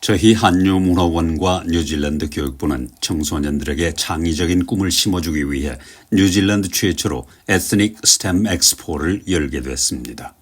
저희 한유문화원과 뉴질랜드 교육부는 청소년들에게 창의적인 꿈을 심어주기 위해 뉴질랜드 최초로 에스닉 스템 엑스포를 열게 됐습니다.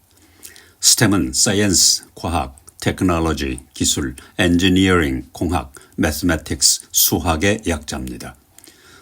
스템은 사이언스, 과학, 테크놀로지, 기술, 엔지니어링, 공학, 매스매틱스, 수학의 약자입니다.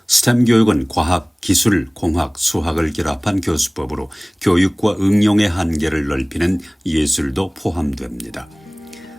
스템 교육은 과학, 기술, 공학, 수학을 결합한 교수법으로 교육과 응용의 한계를 넓히는 예술도 포함됩니다.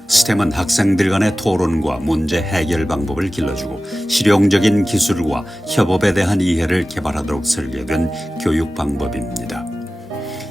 스템은 학생들 간의 토론과 문제 해결 방법을 길러주고 실용적인 기술과 협업에 대한 이해를 개발하도록 설계된 교육 방법입니다.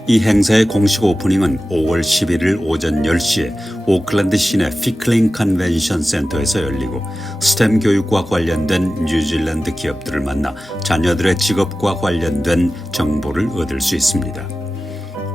이 행사의 공식 오프닝은 5월 11일 오전 10시에 오클랜드 시내 피클링 컨벤션 센터에서 열리고 스템 교육과 관련된 뉴질랜드 기업들을 만나 자녀들의 직업과 관련된 정보를 얻을 수 있습니다.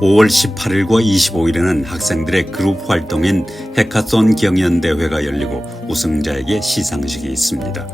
5월 18일과 25일에는 학생들의 그룹 활동인 해카톤 경연대회가 열리고 우승자에게 시상식이 있습니다.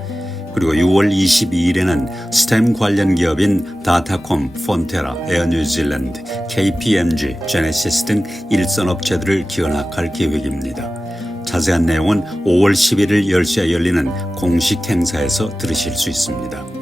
그리고 6월 22일에는 스템 관련 기업인 다타콤, 폰테라, 에어뉴질랜드, KPMG, 제네시스 등 일선 업체들을 기원학할 계획입니다. 자세한 내용은 5월 11일 10시에 열리는 공식 행사에서 들으실 수 있습니다.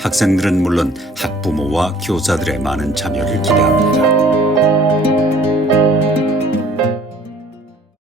학생들은 물론 학부모와 교사들의 많은 참여를 기대합니다.